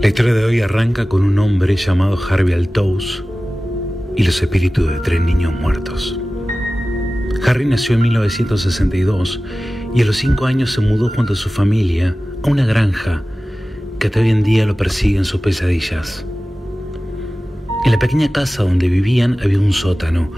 La historia de hoy arranca con un hombre llamado Harvey Altous y los espíritus de tres niños muertos. Harry nació en 1962 y a los cinco años se mudó junto a su familia a una granja que hasta hoy en día lo persigue en sus pesadillas. En la pequeña casa donde vivían había un sótano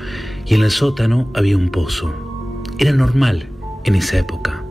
y en el sótano había un pozo. Era normal en esa época.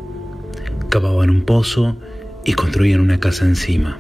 Cavaban un pozo y construían una casa encima.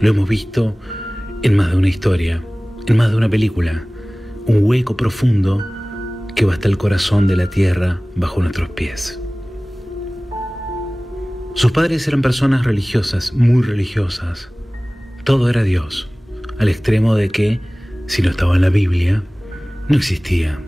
Lo hemos visto en más de una historia, en más de una película. Un hueco profundo que va hasta el corazón de la tierra bajo nuestros pies. Sus padres eran personas religiosas, muy religiosas. Todo era Dios, al extremo de que, si no estaba en la Biblia, no existía.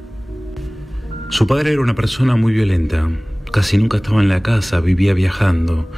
Su padre era una persona muy violenta, casi nunca estaba en la casa, vivía viajando.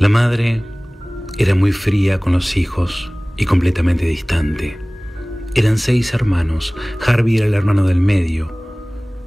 La madre era muy fría con los hijos y completamente distante. Eran seis hermanos, Harvey era el hermano del medio.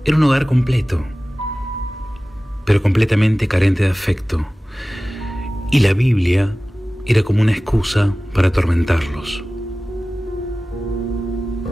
Era un hogar completo, pero completamente carente de afecto. Y la Biblia era como una excusa para atormentarlos.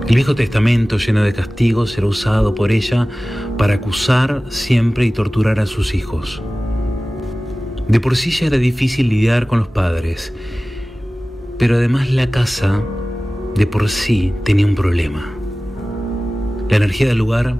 El Viejo Testamento, lleno de castigos, era usado por ella para acusar siempre y torturar a sus hijos. De por sí ya era difícil lidiar con los padres, pero además la casa de por sí tenía un problema. La energía del lugar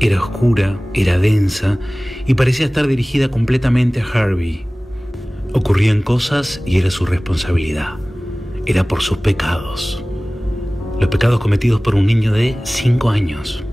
era oscura, era densa y parecía estar dirigida completamente a Harvey. Ocurrían cosas y era su responsabilidad. Era por sus pecados. Los pecados cometidos por un niño de 5 años.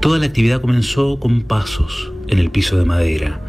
Toda la actividad comenzó con pasos, en el piso de madera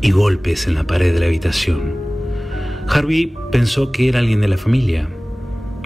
y golpes en la pared de la habitación. Harvey pensó que era alguien de la familia,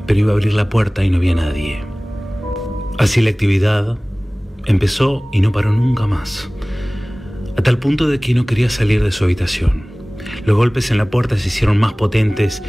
pero iba a abrir la puerta y no había nadie. Así la actividad empezó y no paró nunca más, a tal punto de que no quería salir de su habitación. Los golpes en la puerta se hicieron más potentes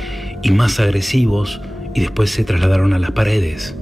y más agresivos y después se trasladaron a las paredes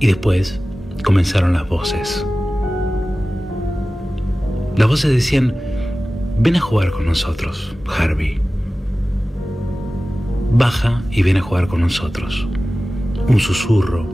y después comenzaron las voces. Las voces decían, ven a jugar con nosotros, Harvey. Baja y ven a jugar con nosotros. Un susurro,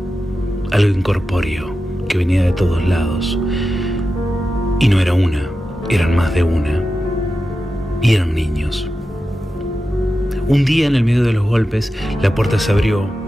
algo incorpóreo que venía de todos lados. Y no era una, eran más de una. Y eran niños. Un día en el medio de los golpes, la puerta se abrió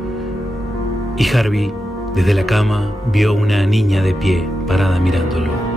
y Harvey, desde la cama, vio una niña de pie, parada mirándolo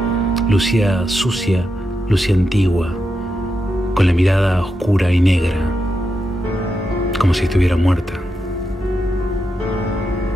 lucía sucia, lucía antigua, con la mirada oscura y negra, como si estuviera muerta.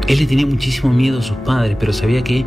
Él le tenía muchísimo miedo a sus padres, pero sabía que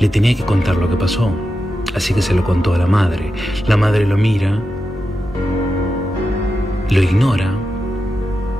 le tenía que contar lo que pasó. Así que se lo contó a la madre. La madre lo mira, lo ignora,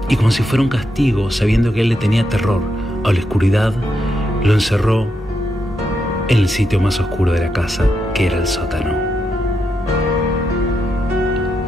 y como si fuera un castigo, sabiendo que él le tenía terror a la oscuridad, lo encerró en el sitio más oscuro de la casa, que era el sótano.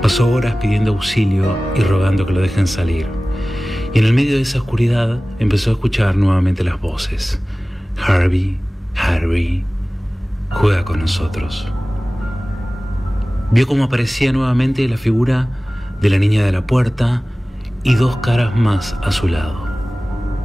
Pasó horas pidiendo auxilio y rogando que lo dejen salir. Y en el medio de esa oscuridad empezó a escuchar nuevamente las voces. Harvey, Harvey, juega con nosotros. Vio cómo aparecía nuevamente la figura de la niña de la puerta y dos caras más a su lado.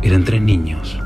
Eran tres niños.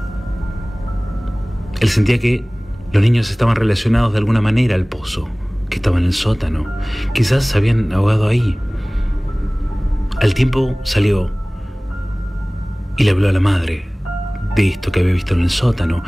Él sentía que los niños estaban relacionados de alguna manera al pozo, que estaba en el sótano. Quizás se habían ahogado ahí. Al tiempo salió y le habló a la madre de esto que había visto en el sótano.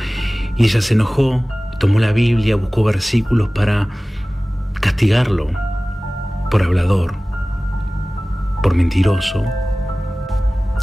Y ella se enojó, tomó la Biblia, buscó versículos para castigarlo por hablador, por mentiroso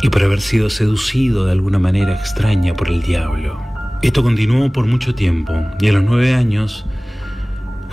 y por haber sido seducido de alguna manera extraña por el diablo. Esto continuó por mucho tiempo y a los nueve años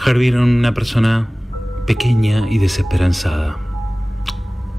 Harvey era una persona pequeña y desesperanzada.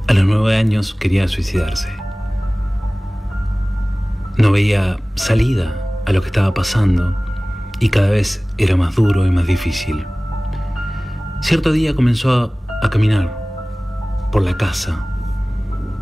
A los nueve años quería suicidarse. No veía salida a lo que estaba pasando y cada vez era más duro y más difícil. Cierto día comenzó a, a caminar por la casa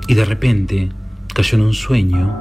y de repente cayó en un sueño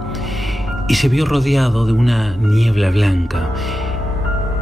y se vio rodeado de una niebla blanca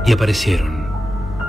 y aparecieron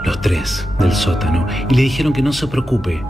los tres del sótano, y le dijeron que no se preocupe,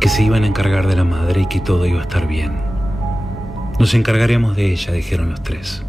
que se iban a encargar de la madre y que todo iba a estar bien. Nos encargaremos de ella, dijeron los tres.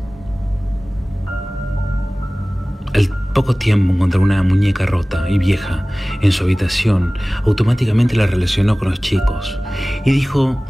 Al poco tiempo encontró una muñeca rota y vieja en su habitación. Automáticamente la relacionó con los chicos y dijo,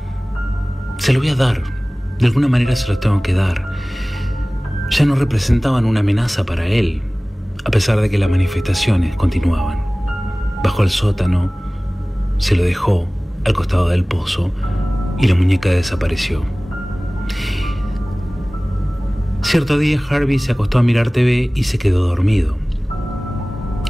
se lo voy a dar, de alguna manera se lo tengo que dar. Ya no representaban una amenaza para él, a pesar de que las manifestaciones continuaban. Bajó al sótano, se lo dejó al costado del pozo y la muñeca desapareció. Cierto día Harvey se acostó a mirar TV y se quedó dormido.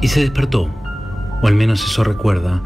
Y se despertó, o al menos eso recuerda,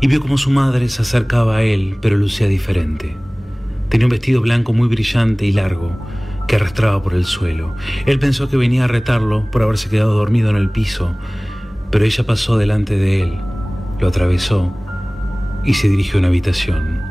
y vio como su madre se acercaba a él, pero lucía diferente. Tenía un vestido blanco muy brillante y largo que arrastraba por el suelo. Él pensó que venía a retarlo por haberse quedado dormido en el piso, pero ella pasó delante de él, lo atravesó y se dirigió a una habitación.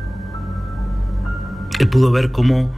Él pudo ver cómo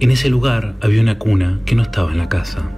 en ese lugar había una cuna que no estaba en la casa.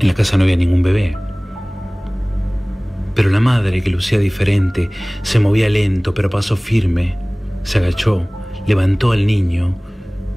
En la casa no había ningún bebé. Pero la madre, que lucía diferente, se movía lento, pero pasó firme, se agachó, levantó al niño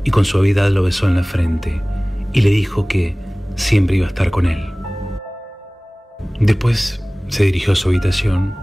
y con suavidad lo besó en la frente y le dijo que siempre iba a estar con él. Después se dirigió a su habitación.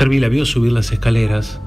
Herbie la vio subir las escaleras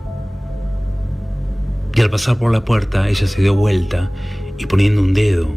y al pasar por la puerta ella se dio vuelta y poniendo un dedo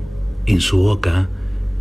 en su boca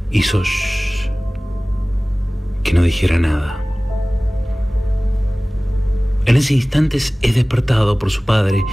hizo shh, que no dijera nada. En ese instante es despertado por su padre,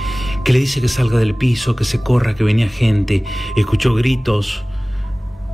que le dice que salga del piso, que se corra, que venía gente, escuchó gritos,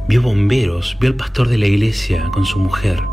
vio bomberos, vio al pastor de la iglesia con su mujer,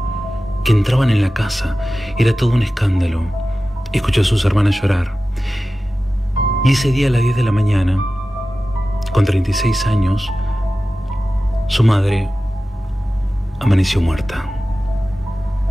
que entraban en la casa, era todo un escándalo, escuchó a sus hermanas llorar. Y ese día a las 10 de la mañana, con 36 años, su madre amaneció muerta.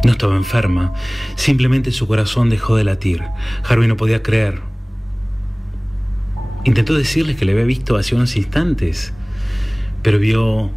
No estaba enferma, simplemente su corazón dejó de latir. Harvey no podía creer. Intentó decirles que le había visto hace unos instantes, pero vio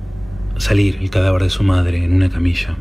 salir el cadáver de su madre en una camilla,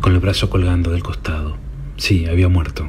con el brazo colgando del costado. Sí, había muerto.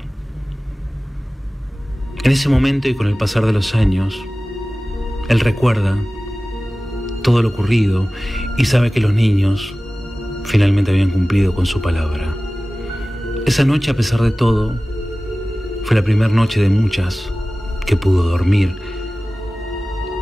En ese momento y con el pasar de los años, él recuerda todo lo ocurrido y sabe que los niños finalmente habían cumplido con su palabra. Esa noche, a pesar de todo, fue la primera noche de muchas que pudo dormir.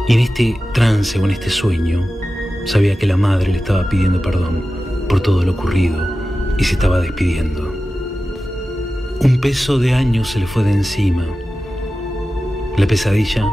Y en este trance o en este sueño, sabía que la madre le estaba pidiendo perdón por todo lo ocurrido y se estaba despidiendo. Un peso de años se le fue de encima la pesadilla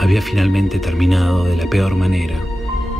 había finalmente terminado de la peor manera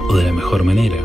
o de la mejor manera.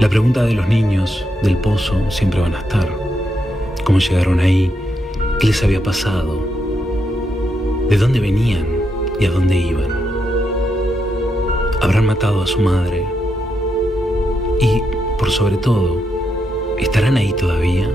La pregunta de los niños del pozo siempre van a estar. ¿Cómo llegaron ahí? ¿Qué les había pasado? ¿De dónde venían y a dónde iban? ¿Habrán matado a su madre? Y, por sobre todo, ¿estarán ahí todavía?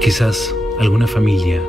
Quizás alguna familia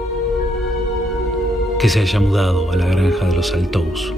que se haya mudado a la granja de los Altous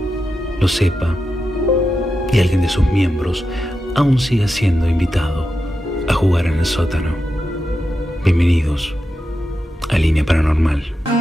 lo sepa y alguien de sus miembros aún siga siendo invitado a jugar en el sótano. Bienvenidos a Línea Paranormal.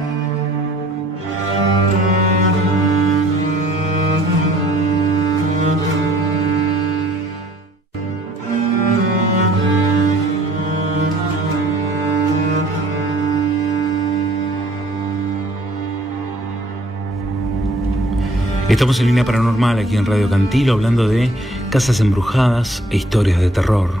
Estamos en línea paranormal aquí en Radio Cantilo hablando de casas embrujadas e historias de terror,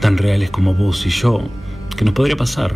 tan reales como vos y yo, que nos podría pasar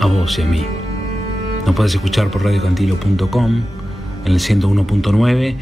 a vos y a mí. Nos puedes escuchar por radiocantilo.com en el 101.9,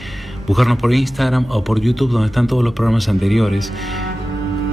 buscarnos por Instagram o por YouTube donde están todos los programas anteriores.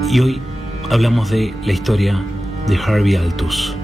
Y hoy hablamos de la historia de Harvey Altus.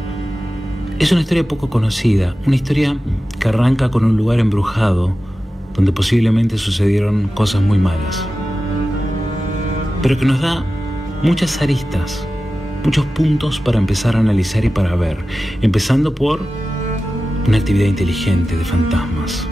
Es una historia poco conocida, una historia que arranca con un lugar embrujado donde posiblemente sucedieron cosas muy malas, pero que nos da muchas aristas muchos puntos para empezar a analizar y para ver, empezando por una actividad inteligente de fantasmas,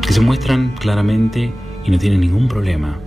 que se muestran claramente y no tienen ningún problema.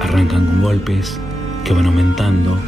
Arrancan con golpes que van aumentando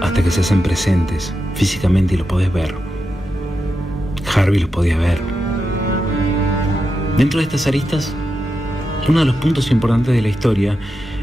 hasta que se hacen presentes físicamente y lo podés ver. Harvey los podía ver. Dentro de estas aristas, uno de los puntos importantes de la historia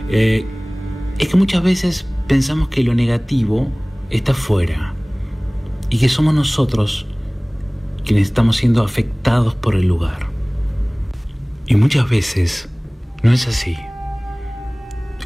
eh, es que muchas veces pensamos que lo negativo está fuera y que somos nosotros quienes estamos siendo afectados por el lugar. Y muchas veces no es así.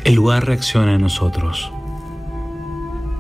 El lugar reacciona a nosotros.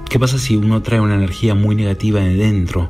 ¿Qué pasa si uno trae una energía muy negativa de dentro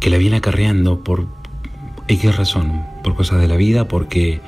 que la viene acarreando por X razón? Por cosas de la vida, porque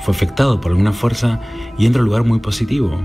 fue afectado por alguna fuerza y entra a un lugar muy positivo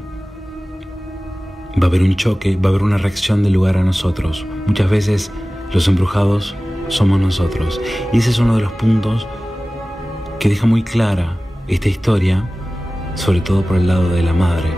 va a haber un choque, va a haber una reacción del lugar a nosotros. Muchas veces los embrujados somos nosotros. Y ese es uno de los puntos que deja muy clara esta historia, sobre todo por el lado de la madre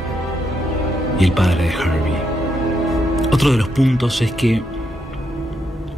y el padre de Harvey. Otro de los puntos es que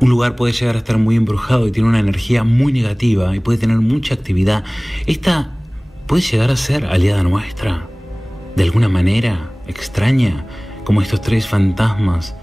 un lugar puede llegar a estar muy embrujado y tiene una energía muy negativa y puede tener mucha actividad. Esta puede llegar a ser aliada nuestra, de alguna manera extraña como estos tres fantasmas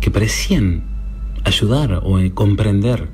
que parecían ayudar o comprender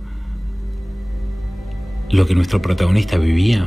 lo que nuestro protagonista vivía,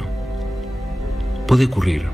puede ocurrir.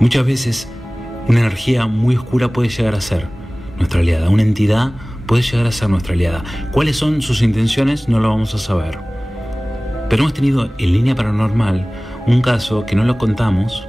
Muchas veces una energía muy oscura puede llegar a ser nuestra aliada, una entidad puede llegar a ser nuestra aliada. ¿Cuáles son sus intenciones? No lo vamos a saber. Pero hemos tenido en línea paranormal un caso que no lo contamos,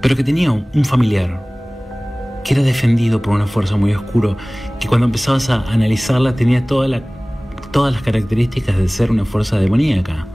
pero que tenía un familiar que era defendido por una fuerza muy oscura, que cuando empezabas a analizarla tenía todas las características de ser una fuerza demoníaca.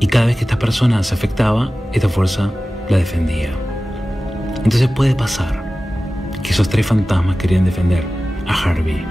Y cada vez que esta persona se afectaba, esta fuerza la defendía. Entonces puede pasar que esos tres fantasmas querían defender a Harvey.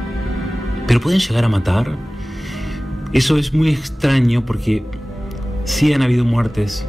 Pero pueden llegar a matar. Eso es muy extraño porque sí han habido muertes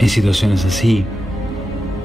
en situaciones así,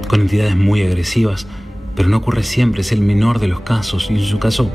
con entidades muy agresivas, pero no ocurre siempre, es el menor de los casos y en su caso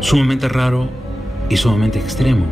sumamente raro y sumamente extremo.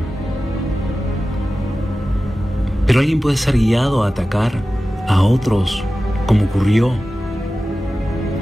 Pero alguien puede ser guiado a atacar a otros como ocurrió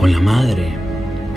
con la madre,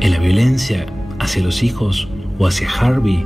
en la violencia hacia los hijos o hacia Harvey.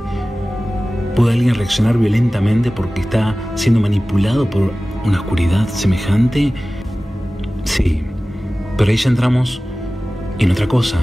¿Puede alguien reaccionar violentamente porque está siendo manipulado por una oscuridad semejante? Sí, pero ahí ya entramos en otra cosa.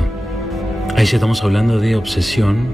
Ahí ya estamos hablando de obsesión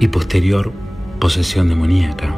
y posterior posesión demoníaca.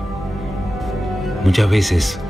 Muchas veces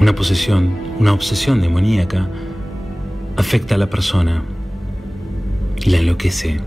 una posesión, una obsesión demoníaca afecta a la persona y la enloquece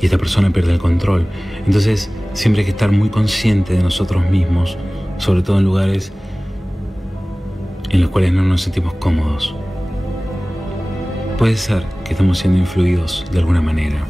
y esta persona pierde el control. Entonces siempre hay que estar muy consciente de nosotros mismos sobre todo en lugares en los cuales no nos sentimos cómodos. Puede ser que estamos siendo influidos de alguna manera.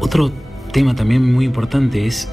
Otro tema también muy importante es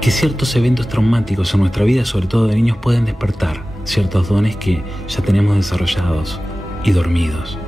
que ciertos eventos traumáticos en nuestra vida, sobre todo de niños, pueden despertar ciertos dones que ya tenemos desarrollados y dormidos.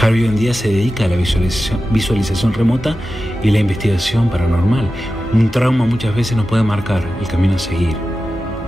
Harvey hoy en día se dedica a la visualización, remota y la investigación paranormal. Un trauma muchas veces nos puede marcar el camino a seguir,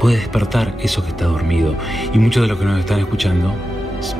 puede despertar eso que está dormido. Y muchos de los que nos están escuchando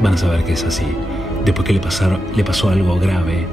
van a saber que es así. Después que le, le pasó algo grave,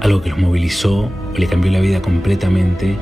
algo que los movilizó o le cambió la vida completamente,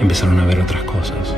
empezaron a ver otras cosas.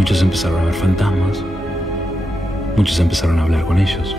Muchos empezaron a ver fantasmas, muchos empezaron a hablar con ellos.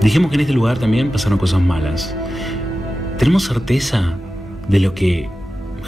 Dijimos que en este lugar también pasaron cosas malas. ¿Tenemos certeza de lo que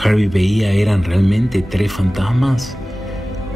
Harvey veía eran realmente tres fantasmas?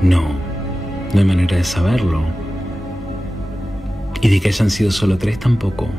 No, no hay manera de saberlo. Y de que hayan sido solo tres tampoco.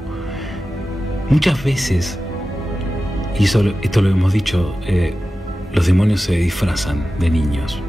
Muchas veces, y esto lo hemos dicho, eh, los demonios se disfrazan de niños.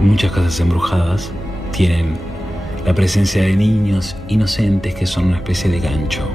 Muchas casas embrujadas tienen la presencia de niños inocentes que son una especie de gancho.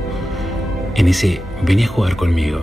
En ese, venía a jugar conmigo.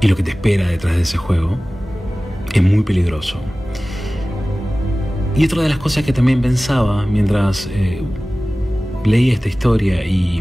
Y lo que te espera detrás de ese juego es muy peligroso. Y otra de las cosas que también pensaba mientras eh, leía esta historia y,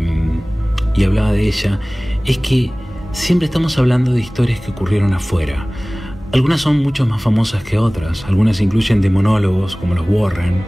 y hablaba de ella es que siempre estamos hablando de historias que ocurrieron afuera. Algunas son mucho más famosas que otras, algunas incluyen demonólogos como los Warren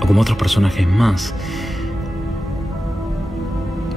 o como otros personajes más.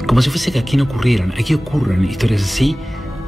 Como si fuese que aquí no ocurrieran, aquí ocurren historias así,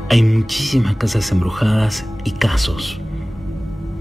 hay muchísimas casas embrujadas y casos.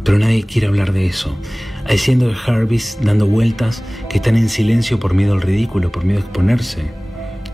Pero nadie quiere hablar de eso. Hay cientos de Harveys dando vueltas que están en silencio por miedo al ridículo, por miedo a exponerse.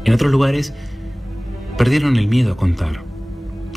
En otros lugares perdieron el miedo a contar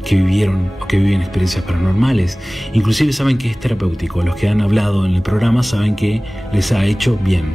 que vivieron o que viven experiencias paranormales. Inclusive saben que es terapéutico. Los que han hablado en el programa saben que les ha hecho bien.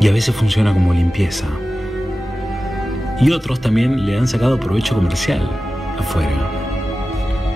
Y a veces funciona como limpieza. Y otros también le han sacado provecho comercial afuera.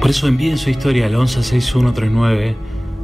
Por eso envíen su historia al 116139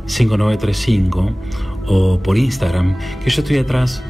5935 o por Instagram, que yo estoy atrás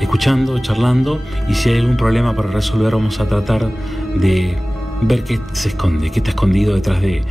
escuchando, charlando y si hay algún problema para resolver vamos a tratar de ver qué se esconde, qué está escondido detrás de,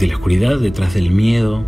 la oscuridad, detrás del miedo,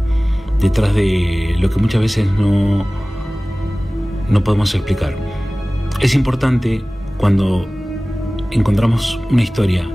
detrás de lo que muchas veces no, no podemos explicar. Es importante cuando encontramos una historia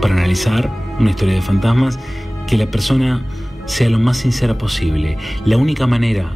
para analizar, una historia de fantasmas, que la persona sea lo más sincera posible. La única manera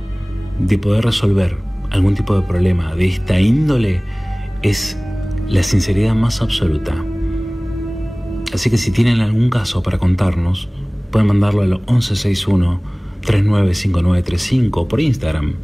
de poder resolver algún tipo de problema de esta índole es la sinceridad más absoluta. Así que si tienen algún caso para contarnos, pueden mandarlo al 1161 395935 por Instagram,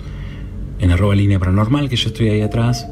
en arroba línea paranormal, que yo estoy ahí atrás,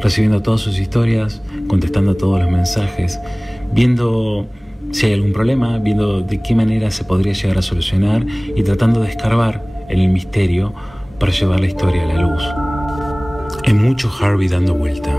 recibiendo todas sus historias, contestando todos los mensajes, viendo si hay algún problema, viendo de qué manera se podría llegar a solucionar y tratando de escarbar en el misterio para llevar la historia a la luz. Hay mucho Harvey dando vuelta.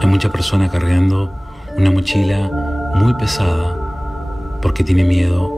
Hay mucha persona cargando una mochila muy pesada porque tiene miedo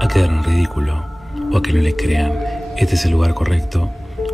a quedar en ridículo o a que no le crean. Este es el lugar correcto,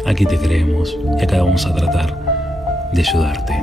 aquí te creemos y acá vamos a tratar de ayudarte.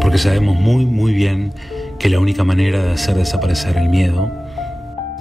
Porque sabemos muy, muy bien que la única manera de hacer desaparecer el miedo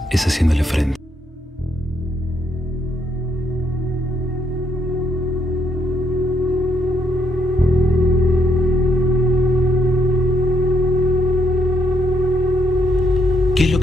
es haciéndole frente.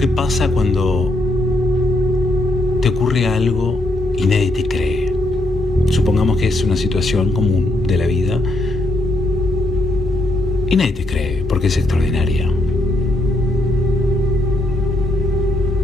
Que pasa cuando te ocurre algo y nadie te cree? Supongamos que es una situación común de la vida y nadie te cree porque es extraordinaria.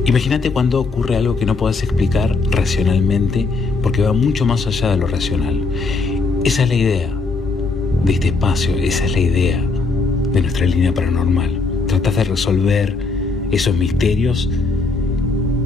Imagínate cuando ocurre algo que no puedes explicar racionalmente porque va mucho más allá de lo racional. Esa es la idea de este espacio, esa es la idea de nuestra línea paranormal. Tratar de resolver esos misterios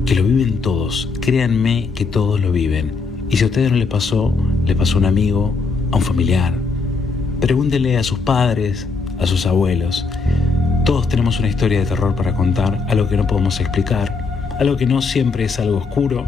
que lo viven todos. Créanme que todos lo viven. Y si a ustedes no les pasó, le pasó a un amigo, a un familiar. Pregúntele a sus padres, a sus abuelos. Todos tenemos una historia de terror para contar, algo que no podemos explicar, algo que no siempre es algo oscuro,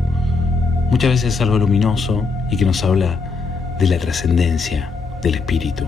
muchas veces es algo luminoso y que nos habla de la trascendencia del espíritu.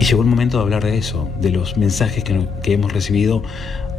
Y llegó el momento de hablar de eso, de los mensajes que, hemos recibido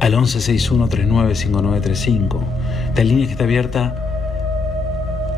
al 1161395935. Esta línea que está abierta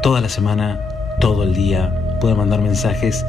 toda la semana, todo el día. Puede mandar mensajes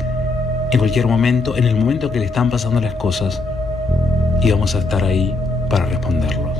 en cualquier momento, en el momento que le están pasando las cosas. Y vamos a estar ahí para responderlos.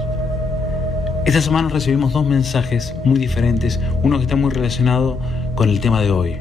Esta semana recibimos dos mensajes muy diferentes, uno que está muy relacionado con el tema de hoy,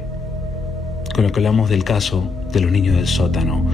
con lo que hablamos del caso de los niños del sótano.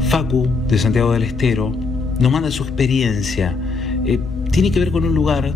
Facu, de Santiago del Estero, nos manda su experiencia. Eh, tiene que ver con un lugar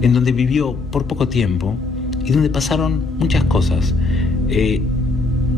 en donde vivió por poco tiempo y donde pasaron muchas cosas eh,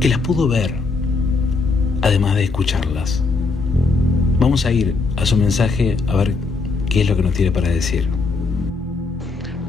que las pudo ver, además de escucharlas. Vamos a ir a su mensaje a ver qué es lo que nos tiene para decir.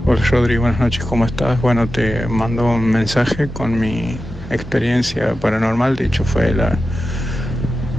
Hola Rodri, buenas noches, ¿cómo estás? Bueno, te mando un mensaje con mi experiencia paranormal, de hecho fue la,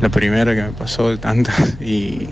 la primera que me pasó de tantas y,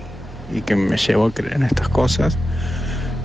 que me llevó a creer en estas cosas.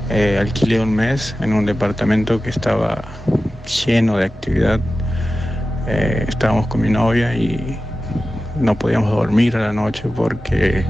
Eh, alquilé un mes en un departamento que estaba lleno de actividad. Eh, estábamos con mi novia y no podíamos dormir a la noche porque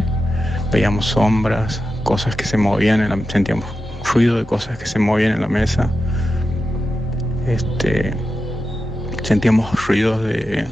veíamos sombras, cosas que se movían, en la, sentíamos ruido de cosas que se movían en la mesa. este, sentíamos ruidos de,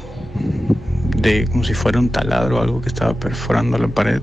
de como si fuera un taladro o algo que estaba perforando la pared.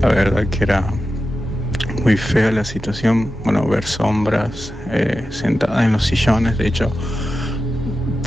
La verdad que era muy fea la situación, bueno, ver sombras eh, sentadas en los sillones, de hecho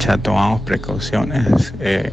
ya tomamos precauciones eh,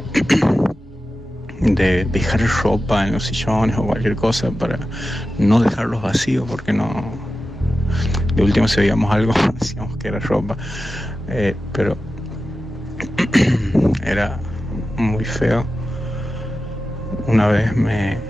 de dejar ropa en los sillones o cualquier cosa para no dejarlos vacíos porque no de último si veíamos algo decíamos que era ropa. Eh, pero era muy feo. Una vez me,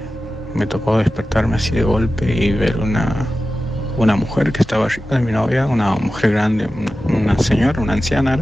me tocó despertarme así de golpe y ver una una mujer que estaba arriba de mi novia una mujer grande una, señora una anciana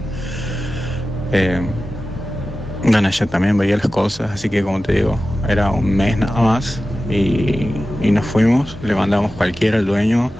eh, bueno, ella también veía las cosas, así que como te digo, era un mes nada más y, nos fuimos, le mandamos cualquiera al dueño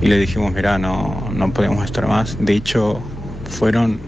y le dijimos, mira, no, no podemos estar más. De hecho, fueron,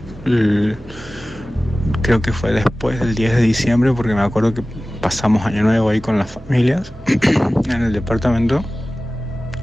creo que fue después del 10 de diciembre, porque me acuerdo que pasamos año nuevo ahí con las familias en el departamento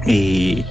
y,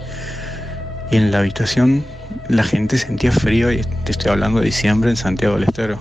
y en la habitación la gente sentía frío y te estoy hablando de diciembre en Santiago del Estero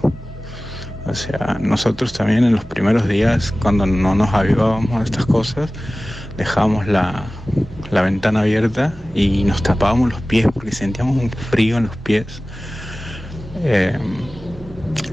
o sea, nosotros también en los primeros días, cuando no nos avivábamos a estas cosas, dejábamos la, ventana abierta y nos tapábamos los pies porque sentíamos un frío en los pies. Eh,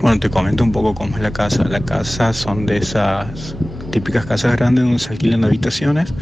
bueno, te comento un poco cómo es la casa. La casa son de esas típicas casas grandes donde se alquilan habitaciones.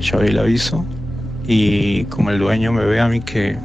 Yo vi el aviso y como el dueño me ve a mí que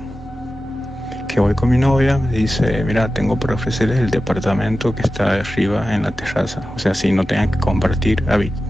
que voy con mi novia, me dice, mira, tengo para ofrecerles el departamento que está arriba en la terraza. O sea, si no tengan que compartir,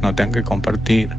no tengan que compartir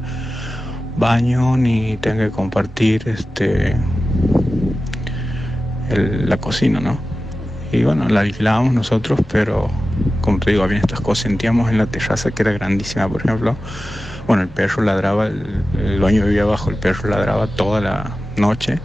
baño ni tengan que compartir este la cocina, ¿no? Y bueno, la alquilábamos nosotros, pero como te digo, había estas cosas, sentíamos en la terraza que era grandísima, por ejemplo. Bueno, el perro ladraba, el, el dueño vivía abajo, el perro ladraba toda la noche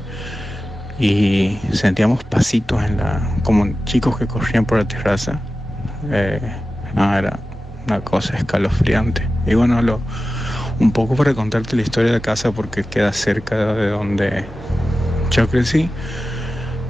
y sentíamos pasitos en la, como chicos que corrían por la terraza. Eh, era una cosa escalofriante. Y bueno, lo, un poco para contarte la historia de la casa porque queda cerca de donde yo crecí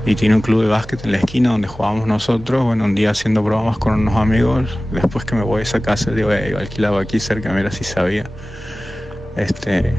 y tiene un club de básquet en la esquina donde jugábamos nosotros. Bueno, un día haciendo bromas con unos amigos, después que me voy a esa casa, digo, hey, alquilado aquí cerca, mira si sabía. Este,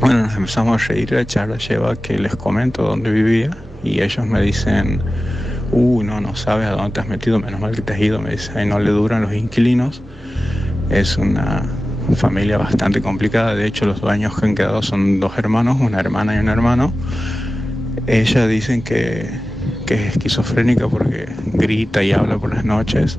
bueno, nos empezamos a reír, la lleva que les comento dónde vivía y ellos me dicen, uh, no, no sabes a dónde te has metido, menos mal que te has ido, me dice, ahí no le duran los inquilinos. Es una familia bastante complicada, de hecho los dueños que han quedado son dos hermanos, una hermana y un hermano. Ellas dicen que, que es esquizofrénica porque grita y habla por las noches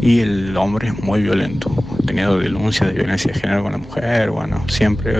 y el hombre es muy violento. Ha tenido denuncias de violencia de género con la mujer, bueno, siempre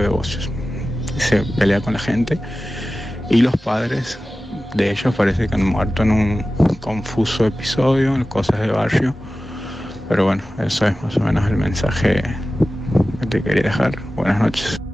se pelea con la gente y los padres de ellos parece que han muerto en un confuso episodio, en cosas de barrio. Pero bueno, eso es más o menos el mensaje que te quería dejar. Buenas noches.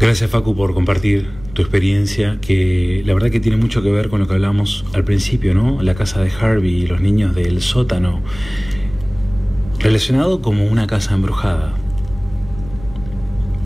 Gracias Facu por compartir tu experiencia, que la verdad que tiene mucho que ver con lo que hablamos al principio, ¿no? La casa de Harvey y los niños del sótano, relacionado como una casa embrujada.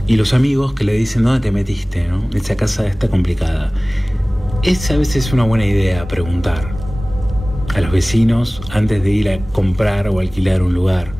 Y los amigos que le dicen, ¿dónde te metiste? ¿no? Esa casa está complicada. Es a veces una buena idea preguntar a los vecinos antes de ir a comprar o alquilar un lugar.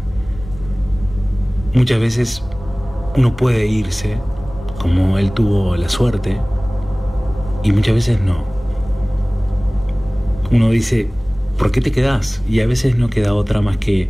Muchas veces uno puede irse, como él tuvo la suerte, y muchas veces no. Uno dice, ¿por qué te quedas? Y a veces no queda otra más que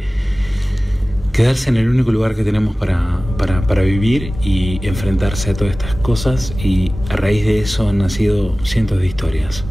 quedarse en el único lugar que tenemos para, para, vivir y enfrentarse a todas estas cosas y a raíz de eso han nacido cientos de historias.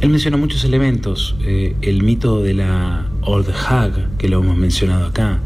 Él menciona muchos elementos, eh, el mito de la Old Hag, que lo hemos mencionado acá,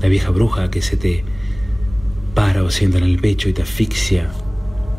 la vieja bruja que se te para o sienta en el pecho y te asfixia,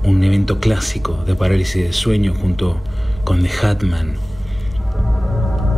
un evento clásico de parálisis de sueño junto con The Hatman.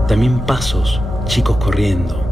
También pasos, chicos corriendo,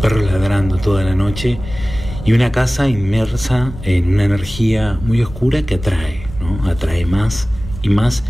perros ladrando toda la noche y una casa inmersa en una energía muy oscura que atrae, ¿no? Atrae más y más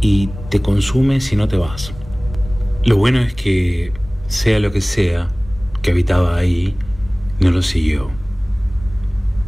y te consume si no te vas. Lo bueno es que sea lo que sea que habitaba ahí, no lo siguió.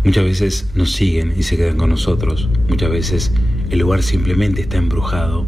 Muchas veces nos siguen y se quedan con nosotros. Muchas veces el lugar simplemente está embrujado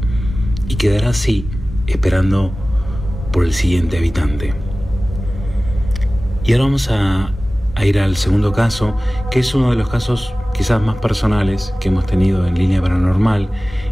y quedará así esperando por el siguiente habitante. Y ahora vamos a, ir al segundo caso, que es uno de los casos quizás más personales que hemos tenido en línea paranormal.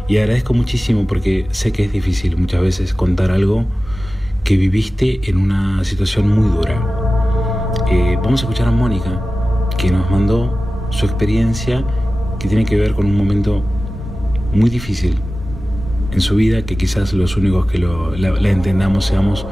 Y agradezco muchísimo porque sé que es difícil muchas veces contar algo que viviste en una situación muy dura. Eh, vamos a escuchar a Mónica, que nos mandó su experiencia que tiene que ver con un momento muy difícil en su vida que quizás los únicos que lo, la, entendamos seamos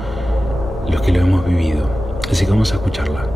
los que lo hemos vivido. Así que vamos a escucharla.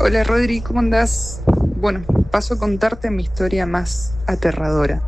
Hola Rodri, ¿cómo andás? Bueno, paso a contarte mi historia más aterradora.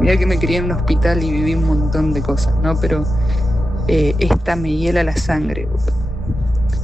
Mira que me crié en un hospital y viví un montón de cosas, ¿no? Pero eh, esta me hiela la sangre.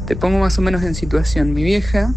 Te pongo más o menos en situación. Mi vieja,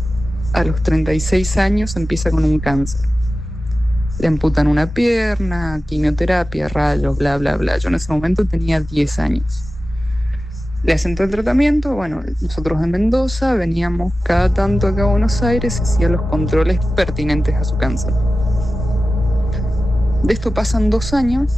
a los 36 años, empieza con un cáncer le amputan una pierna, quimioterapia, rayos, bla, bla, bla. Yo en ese momento tenía 10 años. Le hacen todo el tratamiento, bueno, nosotros en Mendoza veníamos cada tanto acá a Buenos Aires y hacía los controles pertinentes a su cáncer. De esto pasan dos años,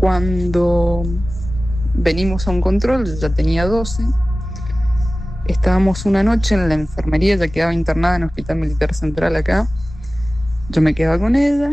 cuando venimos a un control, ya tenía 12, estábamos una noche en la enfermería, ya quedaba internada en el Hospital Militar Central acá, yo me quedaba con ella,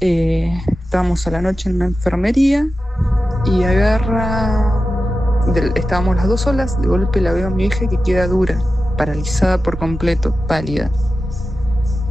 eh, estábamos a la noche en una enfermería y agarra, estábamos las dos solas, de golpe la veo a mi hija que queda dura, paralizada por completo, pálida.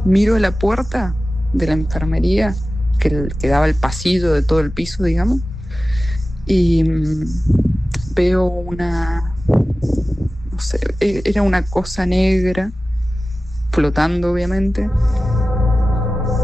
Miro la puerta de la enfermería, que, que daba el pasillo de todo el piso, digamos, y mm, veo una, e, era una cosa negra, flotando obviamente,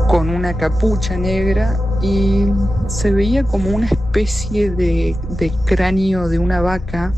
con una capucha negra y se veía como una especie de, cráneo de una vaca,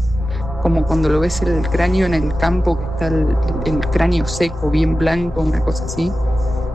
como cuando lo ves el cráneo en el campo, que está el, cráneo seco, bien blanco, una cosa así.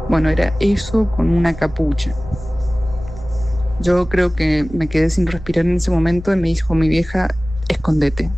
Bueno, era eso con una capucha. Yo creo que me quedé sin respirar en ese momento y me dijo mi vieja, escondete.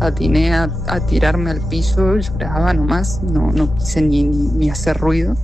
Atiné a, tirarme al piso, lloraba nomás, no, no quise ni, ni hacer ruido.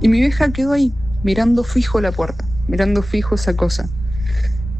Y mi vieja quedó ahí, mirando fijo la puerta, mirando fijo esa cosa.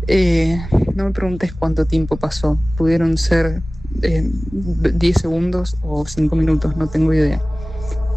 Eh, no me preguntes cuánto tiempo pasó. Pudieron ser 10 eh, segundos o 5 minutos, no tengo idea.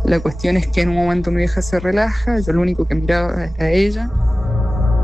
La cuestión es que en un momento mi vieja se relaja, yo lo único que miraba era ella.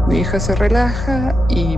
Mi vieja se relaja y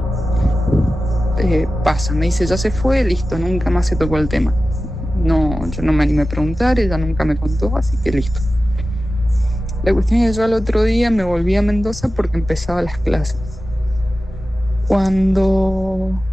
eh, pasa, me dice, ya se fue, listo, nunca más se tocó el tema. No, yo no me animé a preguntar, ella nunca me contó, así que listo. La cuestión es que yo al otro día me volví a Mendoza porque empezaba las clases. Cuando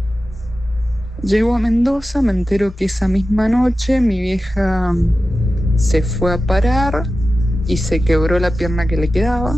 llego a Mendoza me entero que esa misma noche mi vieja se fue a parar y se quebró la pierna que le quedaba.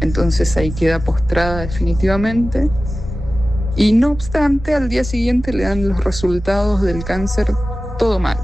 Entonces ahí queda postrada definitivamente. Y no obstante, al día siguiente le dan los resultados del cáncer todo mal.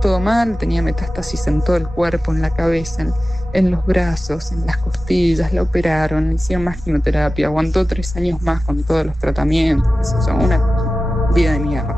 Todo mal, tenía metástasis en todo el cuerpo, en la cabeza, en, los brazos, en las costillas, la operaron, le hicieron más quimioterapia, aguantó tres años más con todos los tratamientos, eso, una vida de mierda.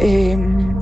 Em,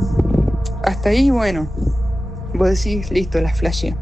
hasta ahí, bueno, vos decís, listo, la flashé.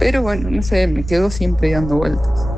Pero bueno, no sé, me quedo siempre dando vueltas.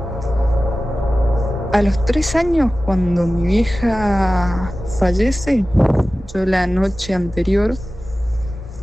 A los tres años, cuando mi vieja fallece, yo la noche anterior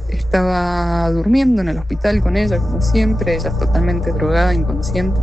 estaba durmiendo en el hospital con ella, como siempre, ella totalmente drogada, inconsciente.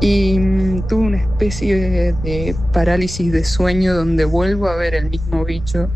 Y mm, tuve una especie de, parálisis de sueño donde vuelvo a ver el mismo bicho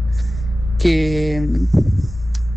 que mm,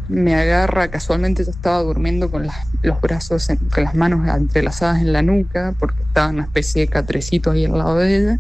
me agarra, casualmente yo estaba durmiendo con los brazos, con las manos entrelazadas en la nuca, porque estaba una especie de catrecito ahí al lado de ella.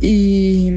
Y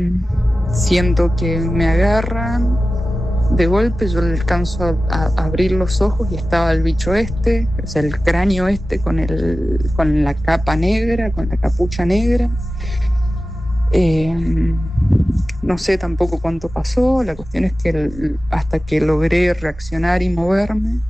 siento que me agarran, de golpe yo le alcanzo a, abrir los ojos y estaba el bicho este, o sea, el cráneo este con, el, con la capa negra, con la capucha negra. Eh, no sé tampoco cuánto pasó, la cuestión es que hasta que logré reaccionar y moverme,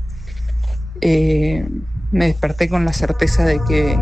eh, me desperté con la certeza de que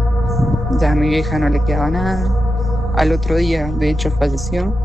ya a mi vieja no le quedaba nada. Al otro día, de hecho, falleció.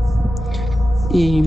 Y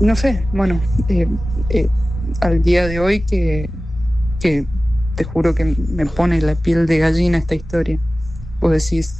no sé, bueno, eh, eh, al día de hoy que, que te juro que me pone la piel de gallina esta historia. Vos decís,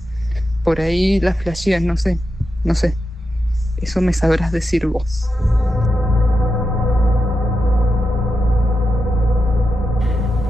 por ahí las flasheas, no sé, no sé. Eso me sabrás decir vos.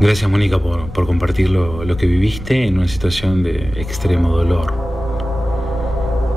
Gracias Mónica por, por compartir lo, lo, que viviste en una situación de extremo dolor.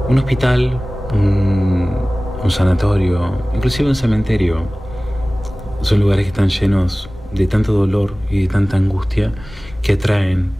Un hospital, un, un sanatorio, inclusive un cementerio, son lugares que están llenos de tanto dolor y de tanta angustia que atraen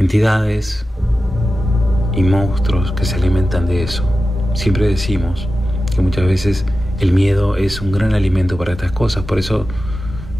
entidades y monstruos que se alimentan de eso. Siempre decimos que muchas veces el miedo es un gran alimento para estas cosas, por eso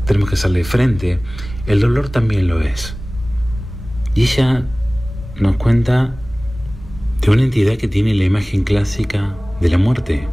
tenemos que hacerle frente. El dolor también lo es. Y ella nos cuenta de una entidad que tiene la imagen clásica de la muerte,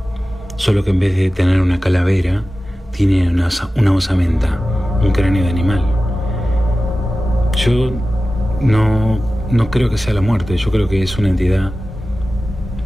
solo que en vez de tener una calavera, tiene una, una osamenta, un cráneo de animal. Yo no, no creo que sea la muerte, yo creo que es una entidad,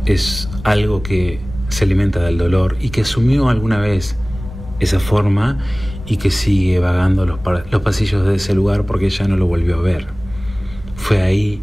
es algo que se alimenta del dolor y que asumió alguna vez esa forma y que sigue vagando los, los pasillos de ese lugar porque ella no lo volvió a ver. Fue ahí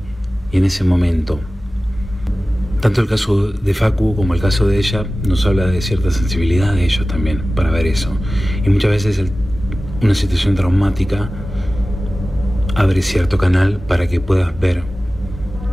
y en ese momento. Tanto el caso de Facu como el caso de ella nos habla de cierta sensibilidad de ellos también para ver eso. Y muchas veces una situación traumática abre cierto canal para que puedas ver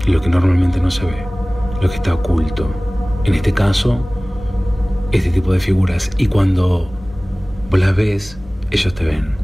lo que normalmente no se ve, lo que está oculto. En este caso, este tipo de figuras. Y cuando vos las ves, ellos te ven.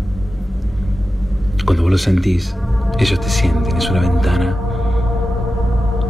Cuando vos lo sentís, ellos te sienten. Es una ventana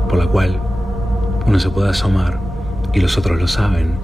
por la cual uno se puede asomar y los otros lo saben.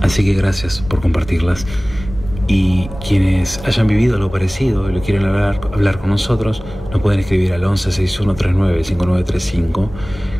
Así que gracias por compartirlas. Y quienes hayan vivido lo parecido y lo quieren hablar, hablar con nosotros, nos pueden escribir al 1161395935,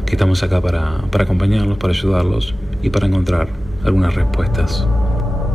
que estamos acá para, para acompañarlos, para ayudarlos y para encontrar algunas respuestas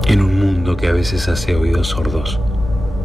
en un mundo que a veces hace oídos sordos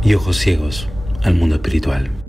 y ojos ciegos al mundo espiritual.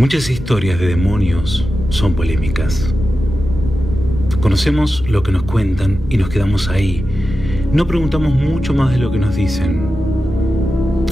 Muchas historias de demonios son polémicas. Conocemos lo que nos cuentan y nos quedamos ahí. No preguntamos mucho más de lo que nos dicen.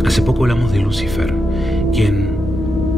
Hace poco hablamos de Lucifer, quien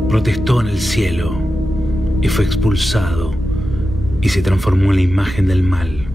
protestó en el cielo y fue expulsado y se transformó en la imagen del mal.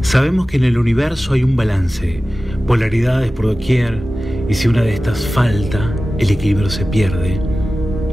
Sabemos que en el universo hay un balance, polaridades por doquier, y si una de estas falta, el equilibrio se pierde,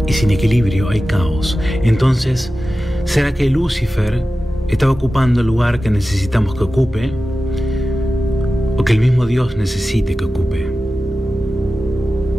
y sin equilibrio hay caos. Entonces, ¿será que Lucifer estaba ocupando el lugar que necesitamos que ocupe? ¿O que el mismo Dios necesite que ocupe?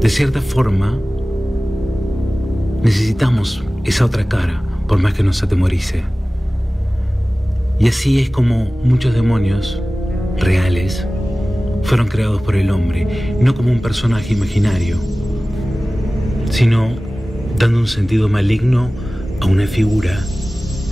De cierta forma, necesitamos esa otra cara, por más que nos atemorice. Y así es como muchos demonios reales fueron creados por el hombre, no como un personaje imaginario, sino dando un sentido maligno a una figura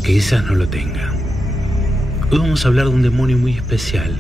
que quizás no lo tenga. Hoy vamos a hablar de un demonio muy especial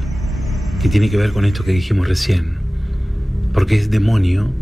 que tiene que ver con esto que dijimos recién, porque es demonio,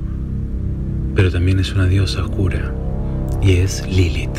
pero también es una diosa oscura, y es Lilith.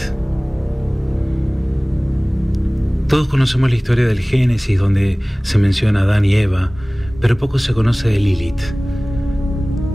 Todos conocemos la historia del Génesis donde se menciona a Adán y Eva, pero poco se conoce de Lilith.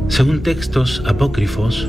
Según textos apócrifos,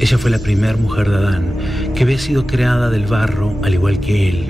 ella fue la primera mujer de Adán, que había sido creada del barro al igual que él.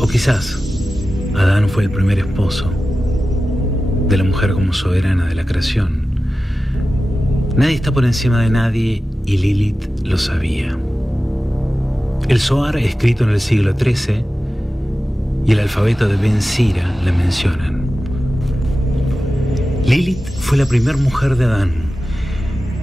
O quizás Adán fue el primer esposo de la mujer como soberana de la creación. Nadie está por encima de nadie y Lilith lo sabía. El Zohar, escrito en el siglo XIII, y el alfabeto de Ben Sira la mencionan. Lilith fue la primera mujer de Adán,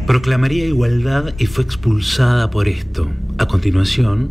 proclamaría igualdad y fue expulsada por esto. A continuación,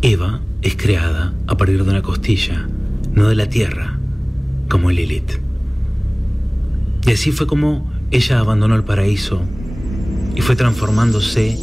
Eva es creada a partir de una costilla, no de la tierra, como Lilith. Y así fue como ella abandonó el paraíso y fue transformándose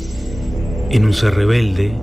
en un ser rebelde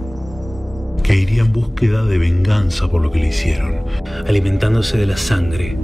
que iría en búsqueda de venganza por lo que le hicieron, alimentándose de la sangre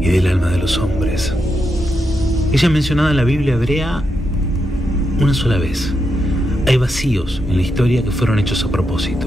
y del alma de los hombres. Ella es mencionada en la Biblia hebrea una sola vez. Hay vacíos en la historia que fueron hechos a propósito.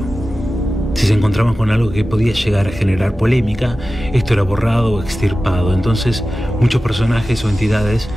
Si se encontraban con algo que podía llegar a generar polémica, esto era borrado o extirpado. Entonces muchos personajes o entidades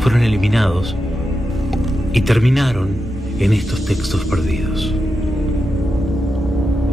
fueron eliminados y terminaron en estos textos perdidos.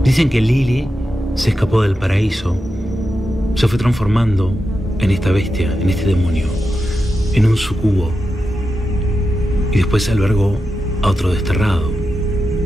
Dicen que Lily se escapó del paraíso, se fue transformando en esta bestia, en este demonio, en un sucubo, y después albergó a otro desterrado,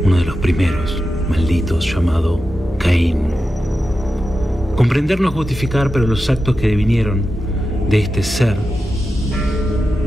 uno de los primeros malditos llamado Caín. Comprender no es justificar, pero los actos que devinieron de este ser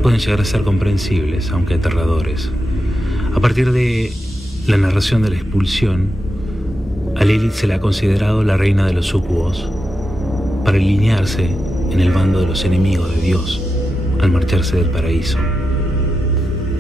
pueden llegar a ser comprensibles, aunque aterradores. A partir de la narración de la expulsión, a Lilith se le ha considerado la reina de los sucubos para alinearse en el bando de los enemigos de Dios al marcharse del paraíso.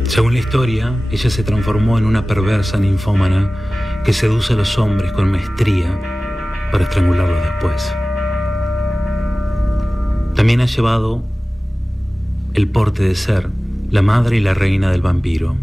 Según la historia, ella se transformó en una perversa ninfómana que seduce a los hombres con maestría para estrangularlos después. También ha llevado el porte de ser la madre y la reina del vampiro.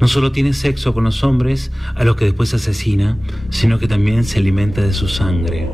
No solo tiene sexo con los hombres a los que después asesina, sino que también se alimenta de su sangre.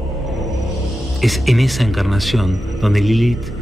Es en esa encarnación donde Lilith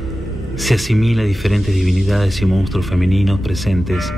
se asimila a diferentes divinidades y monstruos femeninos presentes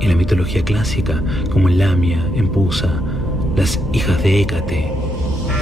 en la mitología clásica, como el Lamia, Empusa, las hijas de Hécate,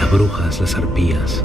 las brujas, las arpías.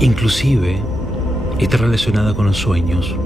Inclusive está relacionada con los sueños,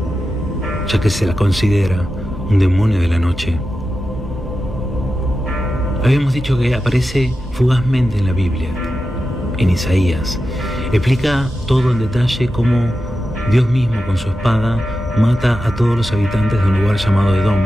ya que se la considera un demonio de la noche. Habíamos dicho que aparece fugazmente en la Biblia, en Isaías. Explica todo en detalle cómo Dios mismo con su espada mata a todos los habitantes de un lugar llamado Edom,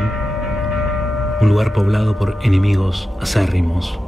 un lugar poblado por enemigos acérrimos.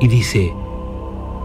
Y dice,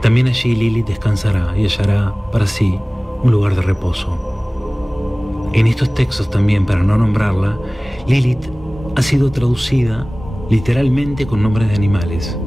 también allí Lilith descansará y hallará para sí un lugar de reposo. En estos textos también, para no nombrarla, Lilith ha sido traducida literalmente con nombres de animales,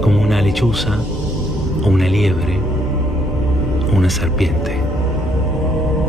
como una lechuza o una liebre una serpiente,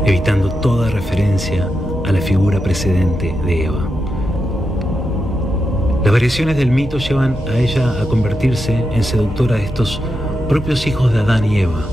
evitando toda referencia a la figura precedente de Eva. Las variaciones del mito llevan a ella a convertirse en seductora de estos propios hijos de Adán y Eva,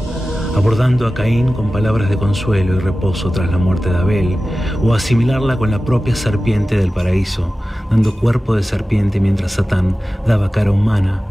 abordando a Caín con palabras de consuelo y reposo tras la muerte de Abel, o asimilarla con la propia serpiente del paraíso, dando cuerpo de serpiente mientras Satán daba cara humana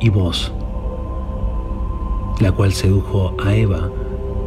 y voz, la cual sedujo a Eva,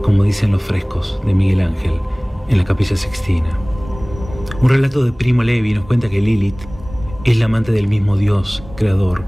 como dicen los frescos de Miguel Ángel en la capilla sextina. Un relato de Primo Levi nos cuenta que Lilith es la amante del mismo Dios, creador,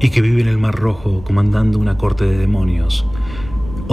y que vive en el Mar Rojo comandando una corte de demonios,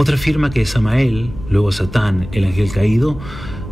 otra afirma que Samael, luego Satán, el ángel caído,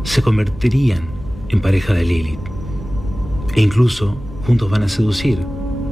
se convertirían en pareja de Lilith. E incluso juntos van a seducir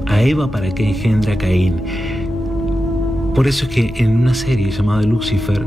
a Eva para que engendre a Caín. Por eso es que en una serie llamada Lucifer,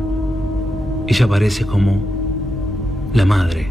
ella aparece como la madre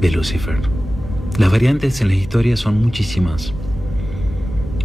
de Lucifer. Las variantes en la historia son muchísimas.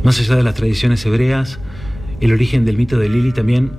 Más allá de las tradiciones hebreas, el origen del mito de Lili también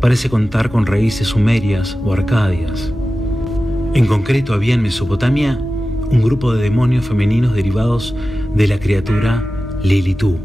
parece contar con raíces sumerias o arcadias. En concreto había en Mesopotamia un grupo de demonios femeninos derivados de la criatura Lilitú,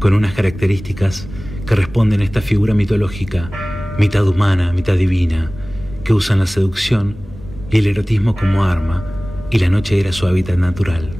con unas características que responden a esta figura mitológica, mitad humana, mitad divina, que usan la seducción y el erotismo como arma, y la noche era su hábitat natural.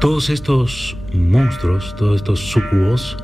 Todos estos monstruos, todos estos sucubos,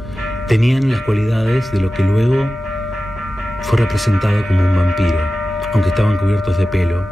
tenían las cualidades de lo que luego fue representado como un vampiro, aunque estaban cubiertos de pelo,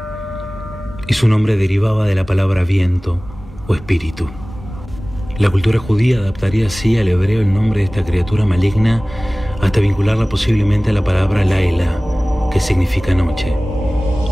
y su nombre derivaba de la palabra viento o espíritu. La cultura judía adaptaría así al hebreo el nombre de esta criatura maligna hasta vincularla posiblemente a la palabra Laila, que significa noche.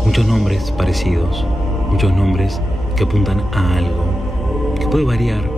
Muchos nombres parecidos, muchos nombres que apuntan a algo, que puede variar,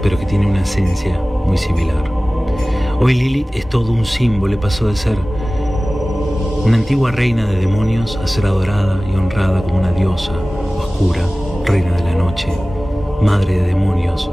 pero que tiene una esencia muy similar. Hoy Lilith es todo un símbolo, pasó de ser una antigua reina de demonios a ser adorada y honrada como una diosa oscura, reina de la noche, madre de demonios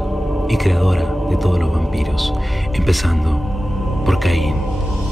y creadora de todos los vampiros, empezando por Caín,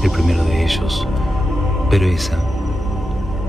el primero de ellos. Pero esa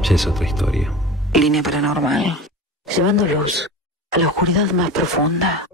ya es otra historia. Línea paranormal, llevando luz a la oscuridad más profunda.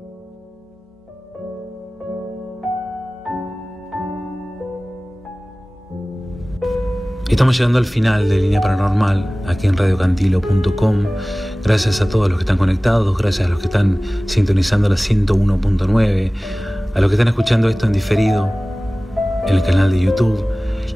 Estamos llegando al final de Línea Paranormal aquí en radiocantilo.com. Gracias a todos los que están conectados, gracias a los que están sintonizando la 101.9, a los que están escuchando esto en diferido en el canal de YouTube.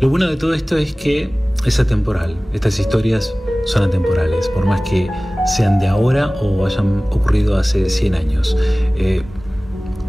Lo bueno de todo esto es que es atemporal. Estas historias son atemporales, por más que sean de ahora o hayan ocurrido hace 100 años. Eh,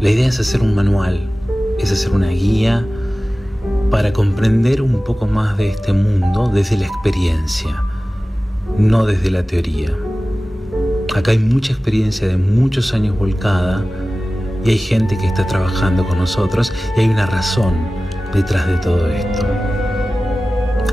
la idea es hacer un manual, es hacer una guía para comprender un poco más de este mundo desde la experiencia, no desde la teoría. Acá hay mucha experiencia de muchos años volcada y hay gente que está trabajando con nosotros y hay una razón detrás de todo esto.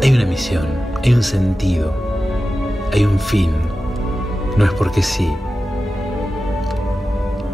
Hay una misión, hay un sentido, hay un fin. No es porque sí.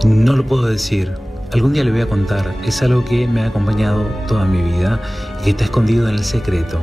No lo puedo decir Algún día le voy a contar, es algo que me ha acompañado toda mi vida y que está escondido en el secreto,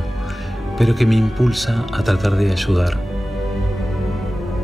pero que me impulsa a tratar de ayudar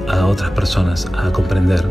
a otras personas a comprender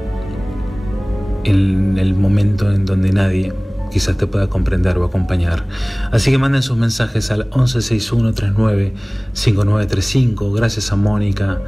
en el momento en donde nadie quizás te pueda comprender o acompañar. Así que manden sus mensajes al 1161395935. Gracias a Mónica,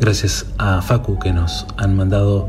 gracias a Facu que nos han mandado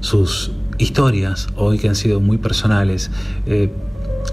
sus historias hoy que han sido muy personales. Eh,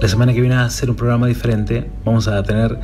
la semana que viene a hacer un programa diferente. Vamos a tener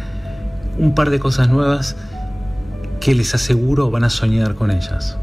un par de cosas nuevas que les aseguro van a soñar con ellas.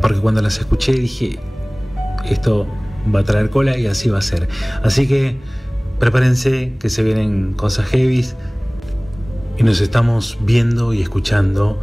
Porque cuando las escuché dije, esto va a traer cola y así va a ser. Así que prepárense que se vienen cosas heavy y nos estamos viendo y escuchando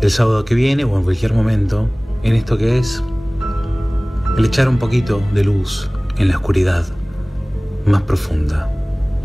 el sábado que viene o en cualquier momento en esto que es el echar un poquito de luz en la oscuridad más profunda.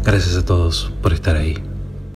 Gracias a todos por estar ahí.